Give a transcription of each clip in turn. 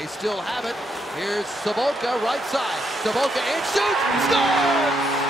They still have it. Here's Sobotka, right side. Sobotka in, shoots, scores!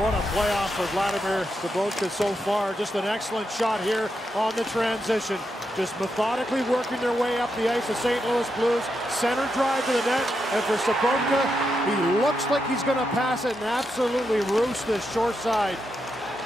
What a playoff for Vladimir Sobotka so far. Just an excellent shot here on the transition. Just methodically working their way up the ice. The St. Louis Blues center drive to the net. And for Sobotka, he looks like he's going to pass it and absolutely roost this short side.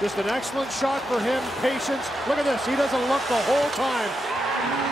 Just an excellent shot for him. Patience. Look at this. He doesn't look the whole time.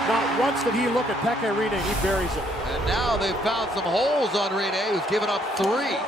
Not once did he look at Pekka Rinne. He buries it. And now they've found some holes on Rinne, who's given up three.